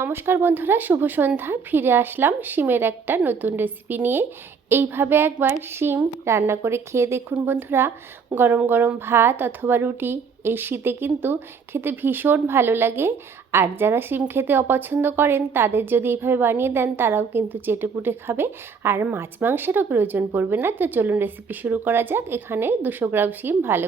নমস্কার বন্ধুরা, শুভ সন্ধ্যা। ফিরে আসলাম শিমের একটা নতুন রেসিপি নিয়ে। এইভাবে একবার শিম রান্না করে খেয়ে দেখুন বন্ধুরা। গরম গরম ভাত অথবা রুটি এই শীতে কিন্তু খেতে ভীষণ ভালো লাগে। আর যারা শিম খেতে অপছন্দ করেন, তাদের যদি এইভাবে বানিয়ে দেন, তারাও কিন্তু চেটেপুটে খাবে। আর মাছ মাংসেরও প্রয়োজন পড়বে না। তো চলুন রেসিপি শুরু করা যাক। এখানে দুশো গ্রাম শিম ভালো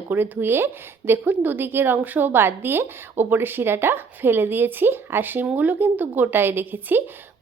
করে ধুয়ে, দেখুন দুদিকের অংশ বাদ দিয়ে ওপরে শিরাটা ফেলে দিয়েছি। আর শিমগুলো কিন্তু গোটায় রেখেছি।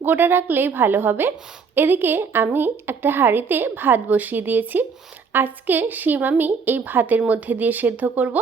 গোটা রাখলেই ভালো হবে। এদিকে আমি একটা হাঁড়িতে ভাত বসিয়ে দিয়েছি। আজকে শিম আমি এই ভাতের মধ্যে দিয়ে সেদ্ধ করব।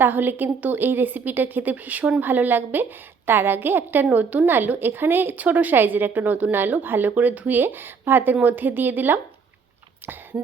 তাহলে কিন্তু এই রেসিপিটা খেতে ভীষণ ভালো লাগবে। তার আগে একটা নতুন আলু, এখানে ছোট সাইজের একটা নতুন আলু ভালো করে ধুয়ে ভাতের মধ্যে দিয়ে দিলাম।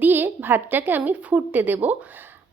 দিয়ে ভাতটাকে আমি ফুটতে দেব।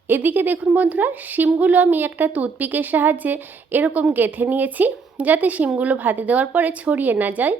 এদিকে দেখুন বন্ধুরা, শিমগুলো আমি একটা টুথপিকের সাহায্যে এরকম গেথে নিয়েছি, যাতে শিমগুলো ভাতে দেওয়ার পরে ছড়িয়ে না যায়।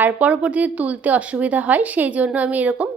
আর পরবর্তীতে তুলতে অসুবিধা হয়, সেই জন্য আমি এরকম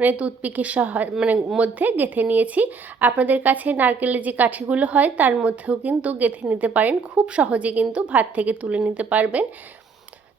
মানে টুথপিকের সহ মানে মধ্যে গেথে নিয়েছি। আপনাদের কাছে নারকেলের যে কাঠিগুলো হয়, তার মধ্যেও কিন্তু গেথে নিতে পারেন। খুব সহজে কিন্তু ভাত থেকে তুলে নিতে পারবেন।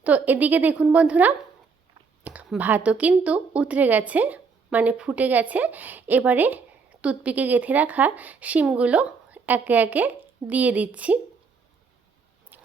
তো এদিকে দেখুন বন্ধুরা, ভাতও কিন্তু উতরে গেছে মানে ফুটে গেছে। এবারে টুথপিকে গেথে রাখা শিমগুলো একে একে দিয়ে দিচ্ছি।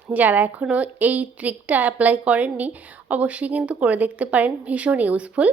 যারা এখনও এই ট্রিকটা অ্যাপ্লাই করেননি, অবশ্যই কিন্তু করে দেখতে পারেন। ভীষণ ইউজফুল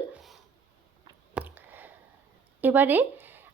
এবারে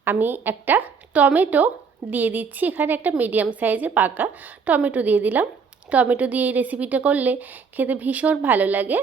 আমি একটা টমেটো দিয়ে দিচ্ছি। এখানে একটা মিডিয়াম সাইজে পাকা টমেটো দিয়ে দিলাম। টমেটো দিয়ে এই রেসিপিটা করলে খেতে ভীষণ ভালো লাগে।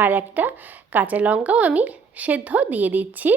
আর একটা কাঁচা লঙ্কাও আমি সেদ্ধ দিয়ে দিচ্ছি।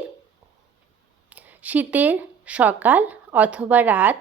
শীতের সকাল অথবা রাত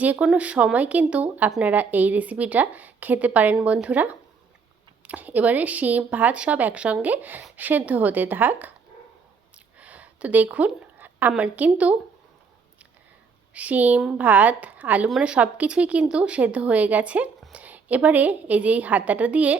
যে কোনো সময় কিন্তু আপনারা এই রেসিপিটা খেতে পারেন বন্ধুরা। এবারে শিম, ভাত সব একসঙ্গে সেদ্ধ হতে থাক। তো দেখুন, আমার কিন্তু শিম, ভাত, আলু মানে সব কিছুই কিন্তু সেদ্ধ হয়ে গেছে। এবারে এই যে এই হাতাটা দিয়ে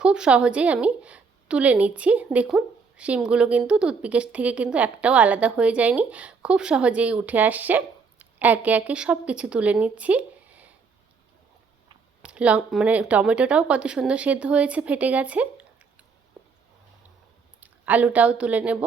খুব সহজেই আমি তুলে নিচ্ছি। দেখুন, শিমগুলো কিন্তু টুথপিকের থেকে কিন্তু একটাও আলাদা হয়ে যায়নি, খুব সহজেই উঠে আসছে। একে একে সব কিছু তুলে নিচ্ছি। লং মানে টমেটোটাও কত সুন্দর সেদ্ধ হয়েছে, ফেটে গেছে। আলুটাও তুলে নেব।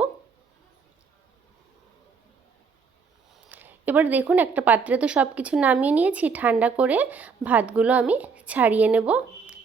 এবার দেখুন, একটা পাত্রে তো সব কিছু নামিয়ে নিয়েছি, ঠান্ডা করে ভাতগুলো আমি ছাড়িয়ে নেব।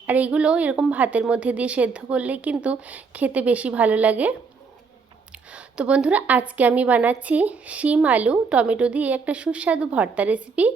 আর এগুলো এরকম ভাতের মধ্যে দিয়ে সেদ্ধ করলে কিন্তু খেতে বেশি ভালো লাগে। তো বন্ধুরা, আজকে আমি বানাচ্ছি শিম আলু, টমেটো দিয়ে একটা সুস্বাদু ভর্তা রেসিপি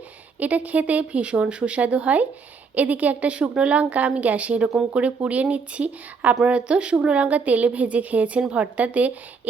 এটা খেতে ভীষণ সুস্বাদু হয়। এদিকে একটা শুকনো লঙ্কা আমি গ্যাসে এরকম করে পুড়িয়ে নিচ্ছি। আপনারা তো শুকনো লঙ্কা তেলে ভেজে খেয়েছেন ভর্তাতে।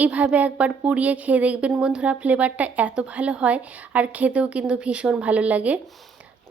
এইভাবে একবার পুড়িয়ে খেয়ে দেখবেন বন্ধুরা ফ্লেভারটা এত ভালো হয় আর খেতেও কিন্তু ভীষণ ভালো লাগে।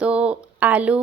তো আলু,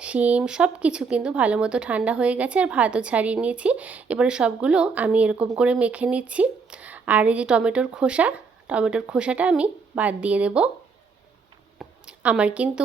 শিম সব কিছু কিন্তু ভালো মতো ঠান্ডা হয়ে গেছে আর ভাতও ছাড়িয়ে নিয়েছি। এবারে সবগুলো আমি এরকম করে মেখে নিচ্ছি। আর এই যে টমেটোর খোসা, টমেটোর খোসাটা আমি বাদ দিয়ে দেব। আমার কিন্তু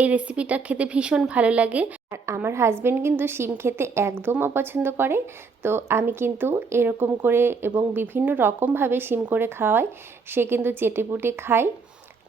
এই রেসিপিটা খেতে ভীষণ ভালো লাগে। আর আমার হাজব্যান্ড কিন্তু শিম খেতে একদম অপছন্দ করে। তো আমি কিন্তু এরকম করে এবং বিভিন্ন রকমভাবে শিম করে খাওয়াই। সে কিন্তু চেটে পুটে খায়।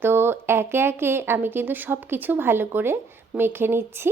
তো একে একে আমি কিন্তু সব কিছু ভালো করে মেখে নিচ্ছি।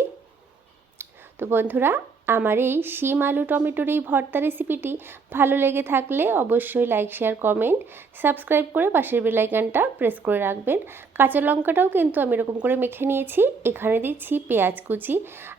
তো বন্ধুরা আমার এই শিম আলু টমেটোর এই ভর্তা রেসিপিটি ভালো লেগে থাকলে অবশ্যই লাইক শেয়ার কমেন্ট সাবস্ক্রাইব করে পাশের বেলাইকানটা প্রেস করে রাখবেন। কাঁচা লঙ্কাটাও কিন্তু আমি এরকম করে মেখে নিয়েছি। এখানে দিচ্ছি পেঁয়াজ কুচি।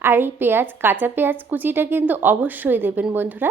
আর এই পেঁয়াজ, কাঁচা পেঁয়াজ কুচিটা কিন্তু অবশ্যই দেবেন বন্ধুরা।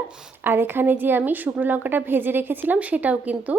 আর এখানে যে আমি শুকনো লঙ্কাটা ভেজে রেখেছিলাম সেটাও কিন্তু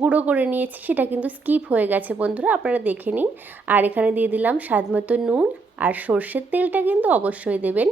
গুঁড়ো করে নিয়েছি। সেটা কিন্তু স্কিপ হয়ে গেছে বন্ধুরা, আপনারা দেখে নিন। আর এখানে দিয়ে দিলাম স্বাদ নুন আর সর্ষের তেলটা কিন্তু অবশ্যই দেবেন।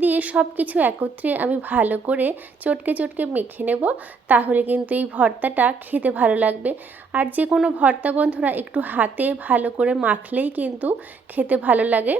দিয়ে সব কিছু একত্রে আমি ভালো করে চটকে চটকে মেখে নেব, তাহলে কিন্তু এই ভর্তাটা খেতে ভালো লাগবে। আর যে কোনো ভর্তা বন্ধুরা একটু হাতে ভালো করে মাখলেই কিন্তু খেতে ভালো লাগে।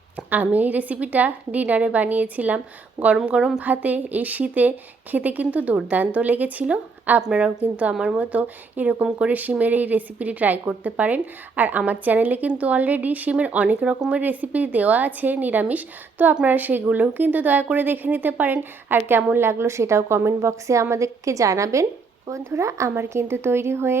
আমি এই রেসিপিটা ডিনারে বানিয়েছিলাম। গরম গরম ভাতে, এই শীতে খেতে কিন্তু দুর্দান্ত লেগেছিল। আপনারাও কিন্তু আমার মতো এরকম করে শিমের এই রেসিপিটি ট্রাই করতে পারেন। আর আমার চ্যানেলে কিন্তু অলরেডি শিমের অনেক রকমের রেসিপি দেওয়া আছে, নিরামিষ। তো আপনারা সেগুলোও কিন্তু দয়া করে দেখে নিতে পারেন। আর কেমন লাগল সেটাও কমেন্ট বক্সে আমাদেরকে জানাবেন। বন্ধুরা, আমার কিন্তু তৈরি হয়ে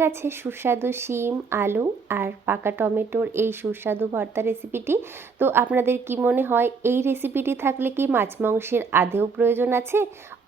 গেছে সুস্বাদু শিম, আলু আর পাকা টমেটোর এই সুস্বাদু ভর্তা রেসিপিটি। তো আপনাদের কি মনে হয়, এই রেসিপিটি থাকলে কি মাছ মাংসের আদেও প্রয়োজন আছে?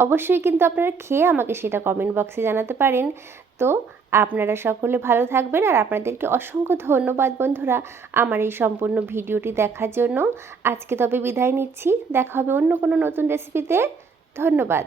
অবশ্যই কিন্তু আপনারা খেয়ে আমাকে সেটা কমেন্ট বক্সে জানাতে পারেন। তো আপনারা সকলে ভালো থাকবেন আর আপনাদেরকে অসংখ্য ধন্যবাদ বন্ধুরা আমার এই সম্পূর্ণ ভিডিওটি দেখার জন্য। আজকে তবে বিদায় নিচ্ছি, দেখা হবে অন্য কোনো নতুন রেসিপিতে। ধন্যবাদ।